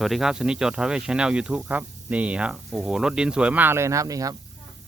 สวัสดีครับสนิจโจทราเวลชาแนลยูทูบครับ นี่ครับโอ้โหรถดินสวยมากเลยนะครับนี่ครับ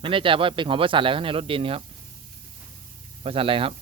ไม่แน่ใจว่าเป็นของบริษัทอะไรครับในรถดินครับบริษัทอะไรครับ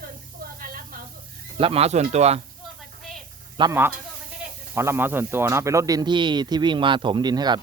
ส่วนตัวการรับเหมาทั่วรับเหมาส่วนตัว ทั่วประเทศรับเหมาทั่วประเทศอ๋อรับเหมาส่วนตัวเนาะเป็นรถดินที่ที่วิ่งมาถมดินให้กับ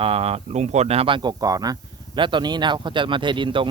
อ่าลุงพลนะครับบ้านกกอกนะ และตอนนี้นะครับเขาจะมาเทดินตรง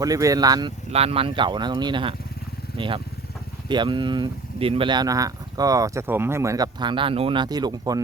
บริเวณลานลานมันเก่านะตรงนี้นะฮะนี่ครับ เตรียมดินไปแล้วนะฮะ ก็จะถมให้เหมือนกับทางด้านนู้นนะที่ลุงพล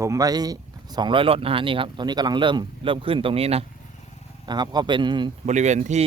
ถมไว้ 200รถนะฮะนี่ครับตอนนี้กำลังเริ่มเริ่มขึ้นตรงนี้นะนะครับ ก็เป็นบริเวณที่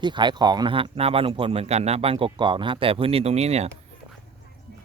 ที่ขายของนะฮะหน้าบ้านลุงพลเหมือนกันนะบ้านกกอกนะฮะแต่พื้นดินตรงนี้เนี่ย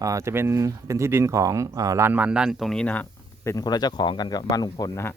อ่อจะเป็นเป็นที่ดินของอ่อลานมันด้านตรงนี้นะฮะเป็นคนละเจ้าของกันกับบ้านลุงพลนะฮะ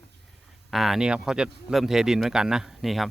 อ่านี่ครับเขาจะเริ่มเทดินไว้กันนะนี่ครับ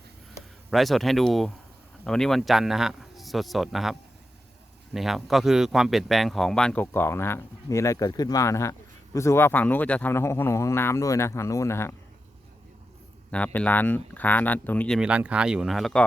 ไลฟ์สดให้ดูวันนี้วันจันทร์นะฮะสดๆนะครับ นี่ครับก็คือความเปลี่ยนแปลงของบ้านกกอกนะฮะมีอะไรเกิดขึ้นบ้างนะฮะรู้สึกว่าฝั่งนู้นก็จะทำห้องห้องนห้องน้ำด้วยนะทางนู้นนะฮะนะครับเป็นร้านค้านตรงนี้จะมีร้านค้าอยู่นะฮะแล้วก็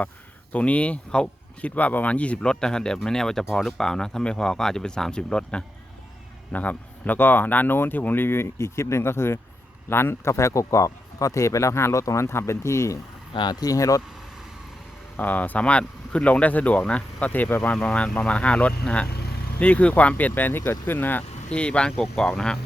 ตรงนี้เขาคิดว่าประมาณ 20รถนะฮะเดี๋ยวไม่แน่ว่าจะพอหรือเปล่านะถ้าไม่พอก็อาจจะเป็น 30รถนะนะครับ แล้วก็ด้านนู้นที่ผมรีวิวอีกคลิปหนึ่งก็คือ ร้านกาแฟกกอกก็เทไปแล้ว5รถตรงนั้นทำเป็นที่ที่ให้รถ สามารถขึ้นลงได้สะดวกนะ ก็เทไปประมาณประมาณประมาณห้ารถนะฮะ นี่คือความเปลี่ยนแปลงที่เกิดขึ้นนะฮะที่บ้านกกอกนะฮะ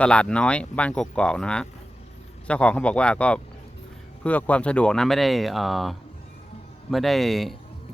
ตลาดน้อยบ้านกกอกนะฮะ เจ้าของเขาบอกว่าก็เพื่อความสะดวกนะไม่ได้ไม่ได้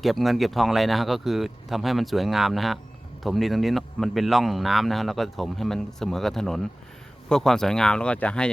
เก็บเงินเก็บทองอะไรนะฮะก็คือทำให้มันสวยงามนะฮะถมดินตรงนี้มันเป็นร่องน้ำนะฮะแล้วก็ถมให้มันเสมอกับถนน เพื่อความสวยงามแล้วก็จะให้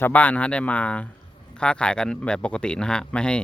ชาวบ้านนะฮะได้มา ค้าขายกันแบบปกตินะฮะไม่ให้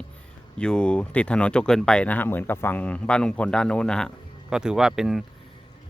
อยู่ติดถนนจนเกินไปนะฮะเหมือนกับฝั่งบ้านลุงพลด้านโน้นนะฮะก็ถือว่าเป็น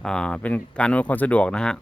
อ่าเป็นการอำนวยความสะดวกนะฮะ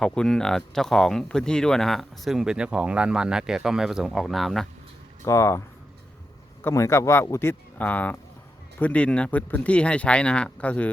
ขอบคุณเจ้าของพื้นที่ด้วยนะฮะซึ่งเป็นเจ้าของร้านมันนะแกก็ไม่ประสงค์ออกนามนะก็ก็เหมือนกับว่าอุทิศอ่าพื้นดินนะพื้นพื้นที่ให้ใช้นะฮะก็คือ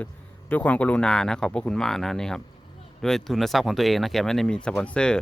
ด้วยความกรุณานะขอบพระคุณมากนะนี่ครับด้วยทุนทรัพย์ของตัวเองนะแกไม่ได้มีสปอนเซอร์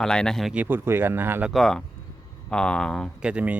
อะไรนะเห็นเมื่อกี้พูดคุยกันนะฮะแล้วก็แกจะมี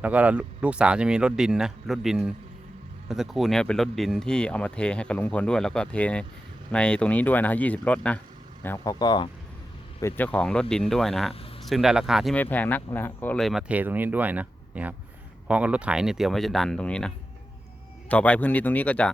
แล้วก็ลูกสาวจะมีรถดินนะรถดินเมื่อสักครู่นี้เป็นรถดินที่เอามาเทให้กับลุงพลด้วย แล้วก็เทในตรงนี้ด้วยนะฮะยี่สิบรถนะนะครับเขาก็เป็นเจ้าของรถดินด้วยนะฮะซึ่งได้ราคาที่ไม่แพงนักนะฮะก็เลยมาเทตรงนี้ด้วยนะนี่ครับพร้อมกับรถไถเนี่ยเตรียมไว้จะดันตรงนี้นะต่อไปพื้นที่ตรงนี้ก็จะ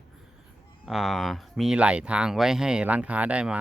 มีไหลทางไว้ให้ร้านค้าได้มา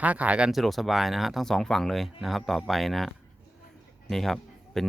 ค้าขายกันสะดวกสบายนะฮะทั้งสองฝั่งเลยนะครับ ต่อไปนะฮะนี่ครับเป็น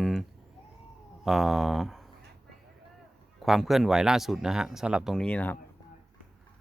ความเคลื่อนไหวล่าสุดนะฮะสำหรับตรงนี้นะครับ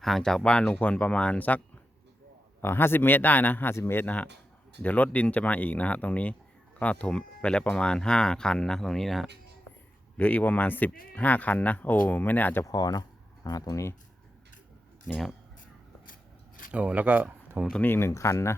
ห่างจากบ้านลุงพลประมาณสักห้าสิบเมตรได้นะห้าสิบเมตรนะฮะเดี๋ยวรถดินจะมาอีกนะฮะตรงนี้ก็ถมไปแล้วประมาณห้าคันนะตรงนี้นะฮะเหลืออีกประมาณสิบห้าคันนะโอ้ไม่แน่อาจจะพอเนาะตรงนี้นี่ครับโอ้แล้วก็ ผมตรงนี้อีกหนึ่งคันนะ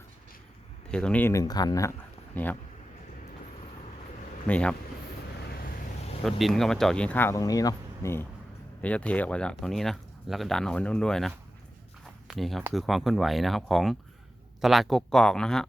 เทตรงนี้อีกหนึ่งคันนะฮะ นี่ครับ นี่ครับ รถดินก็มาจอดกินข้าวตรงนี้เนาะ นี่ เดี๋ยวจะเทออกมาจากตรงนี้นะ แล้วก็ดันออกไปนู่นด้วยนะ นี่ครับคือความเคลื่อนไหวนะครับของตลาดกกอกนะฮะ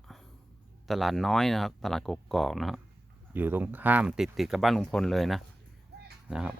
ตลาดน้อยนะครับ ตลาดกกอกนะฮะ อยู่ตรงข้ามติดติดกับบ้านลุงพลเลยนะ นะครับ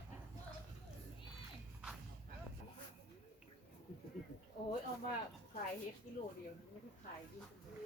โอ้ ยเอามาขายเฮ็ดกิโลเดียวไม่ได้ขายยี่สิบโล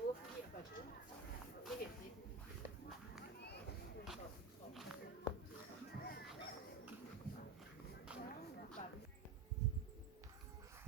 ไม่เห็นสิ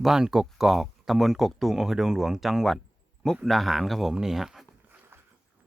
บ้านกกกอกตำบลกกตูมอำเภอดงหลวงจังหวัดมุกดาหารครับผมนี่ฮะ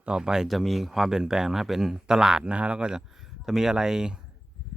ต่อไปจะมีความเปลี่ยนแปลงนะฮะเป็นตลาดนะฮะแล้วก็จะจะมีอะไร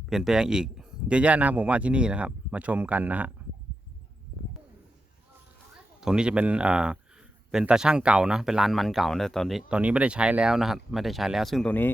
เปลี่ยนแปลงอีกเยอะแยะนะครับผมว่าที่นี่นะครับ มาชมกันนะฮะ รงนี้จะเป็นอ่าเป็นตาช่างเก่านะเป็นลานมันเก่านะตอนนี้ตอนนี้ไม่ได้ใช้แล้วนะครับไม่ได้ใช้แล้ว ซึ่งตรงนี้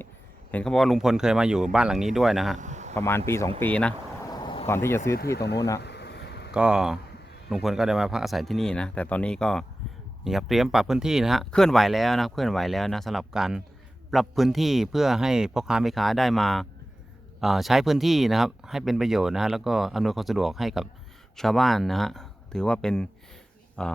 เห็นเขาบอกว่าลุงพลเคยมาอยู่บ้านหลังนี้ด้วยนะฮะประมาณปีสองปีนะก่อนที่จะซื้อที่ตรงนู้นนะก็ลุงพลก็ได้มาพักอาศัยที่นี่นะแต่ตอนนี้ก็นี่ครับเตรียมปรับพื้นที่นะฮะเคลื่อนไหวแล้วนะเคลื่อนไหวแล้วนะสำหรับการปรับพื้นที่เพื่อให้พ่อค้าแม่ค้าได้มาอ่อใช้พื้นที่นะครับให้เป็นประโยชน์นะฮะแล้วก็อำนวยความสะดวกให้กับชาวบ้านนะฮะถือว่าเป็น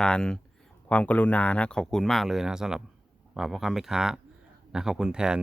การความกรุณานะขอบคุณมากเลยนะสำหรับพ่อค้าแม่ค้านะขอบคุณแทน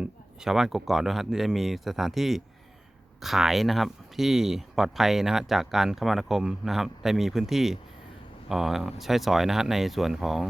ชาวบ้านกกอกด้วยครับที่ได้มีสถานที่ขายนะครับที่ปลอดภัยนะฮะจากการคมนาคมนะครับได้มีพื้นที่ใช้สอยนะฮะในส่วนของ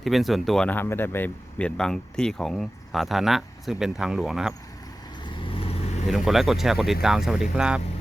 ที่เป็นส่วนตัวนะครับไม่ได้ไปเบียดบังที่ของสาธารณะซึ่งเป็นทางหลวงนะครับอย่าลืมกดไลค์กดแชร์กดติดตามสวัสดีครับ